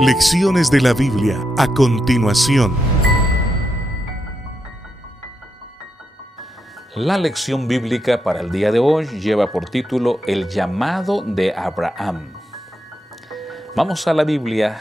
Lecciones de la Biblia a continuación. La lección bíblica para el día de hoy lleva por título El llamado de Abraham. Vamos a la Biblia,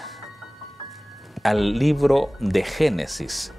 al libro de Génesis,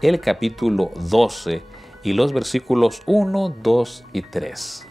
el capítulo 12 y los versículos 1, 2 y 3.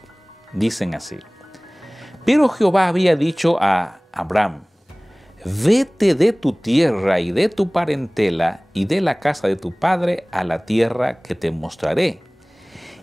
Dicen así. Pero Jehová había dicho a Abraham, vete de tu tierra y de tu parentela y de la casa de tu padre a la tierra que te mostraré.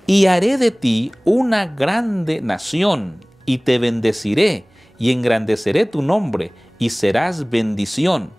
Y haré de ti una grande nación y te bendeciré y engrandeceré tu nombre y serás bendición.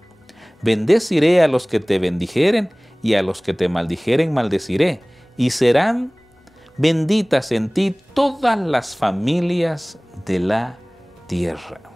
Bendeciré a los que te bendijeren y a los que te maldijeren maldeciré y serán benditas en ti todas las familias de la tierra.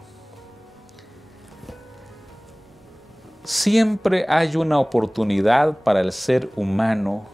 Siempre hay una oportunidad para el ser humano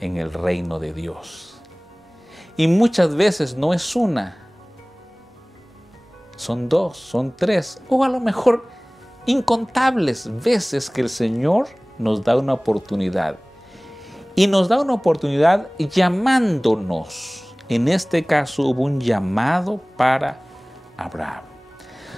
en el reino de Dios. Y muchas veces no es una, son dos, son tres, o a lo mejor incontables veces que el Señor nos da una oportunidad. Y nos da una oportunidad llamándonos. En este caso hubo un llamado para Abraham.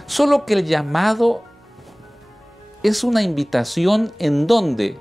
Solo que el llamado es una invitación en donde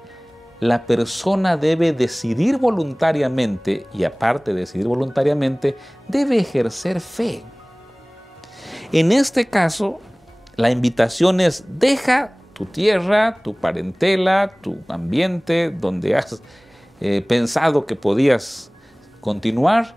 la persona debe decidir voluntariamente y aparte de decidir voluntariamente, debe ejercer fe. En este caso, la invitación es deja tu tierra, tu parentela, tu ambiente, donde has eh, pensado que podías continuar,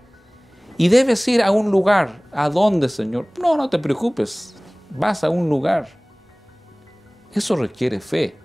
y debes ir a un lugar. ¿A dónde, Señor? No, no te preocupes, vas a un lugar eso requiere fe.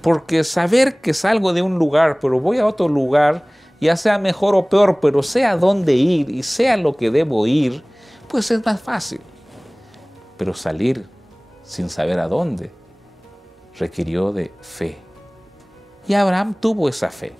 Porque saber que salgo de un lugar, pero voy a otro lugar, ya sea mejor o peor, pero sea dónde ir y sea lo que debo ir, pues es más fácil. Pero salir sin saber a dónde requirió de fe. Y Abraham tuvo esa fe.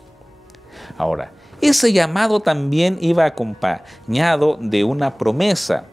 Ahora, ese llamado también iba acompañado de una promesa.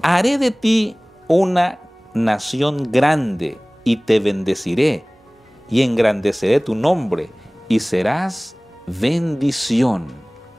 Haré de ti una nación grande y te bendeciré y engrandeceré tu nombre y serás bendición,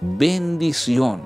bendición.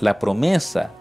La promesa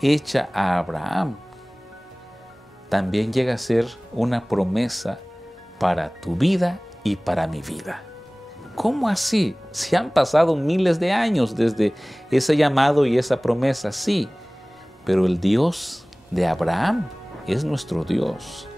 hecha a Abraham también llega a ser una promesa para tu vida y para mi vida. ¿Cómo así? Se han pasado miles de años desde ese llamado y esa promesa, sí, pero el Dios de Abraham es nuestro Dios.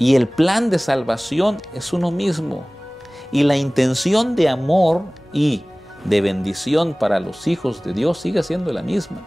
Y el plan de salvación es uno mismo. Y la intención de amor y de bendición para los hijos de Dios sigue siendo la misma.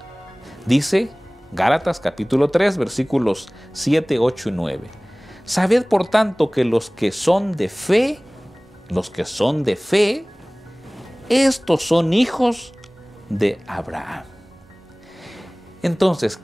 Dice Gálatas capítulo 3 versículos 7, 8 y 9. Sabed por tanto que los que son de fe, los que son de fe, estos son hijos de Abraham. Entonces,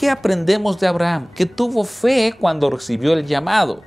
¿Qué aprendemos de Abraham? Que tuvo fe cuando recibió el llamado.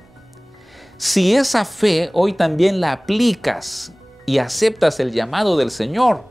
Si esa fe hoy también la aplicas y aceptas el llamado del Señor,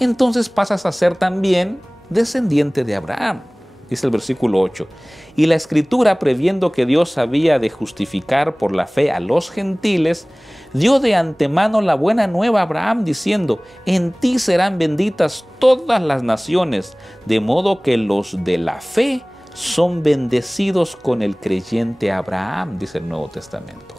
entonces pasas a ser también descendiente de Abraham. Dice el versículo 8. Y la escritura, previendo que Dios había de justificar por la fe a los gentiles, dio de antemano la buena nueva a Abraham, diciendo, en ti serán benditas todas las naciones, de modo que los de la fe son bendecidos con el creyente Abraham, dice el Nuevo Testamento.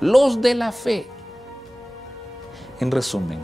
Los de la fe. En resumen,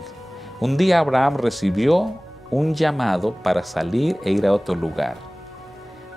un día Abraham recibió un llamado para salir e ir a otro lugar.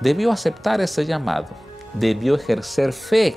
Debió aceptar ese llamado, debió ejercer fe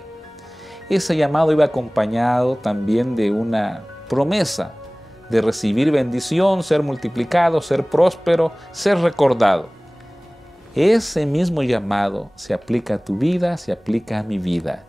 ese llamado iba acompañado también de una promesa de recibir bendición, ser multiplicado, ser próspero, ser recordado. Ese mismo llamado se aplica a tu vida, se aplica a mi vida.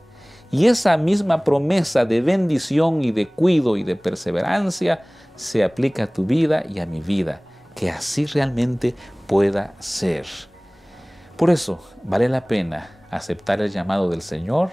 Y esa misma promesa de bendición y de cuido y de perseverancia se aplica a tu vida y a mi vida. Que así realmente pueda ser. Por eso vale la pena aceptar el llamado del Señor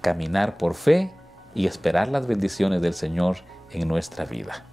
caminar por fe y esperar las bendiciones del Señor en nuestra vida.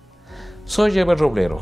Soy Eber Roblero.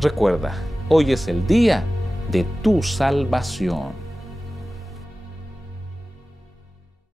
Recuerda, hoy es el día de tu salvación.